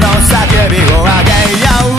の叫びをげよう。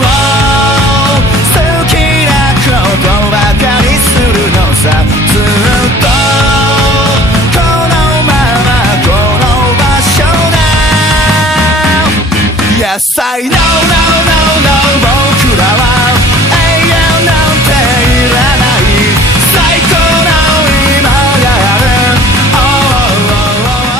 好きなことばかりするのさ。ずっとこのままこの場所 No, no no no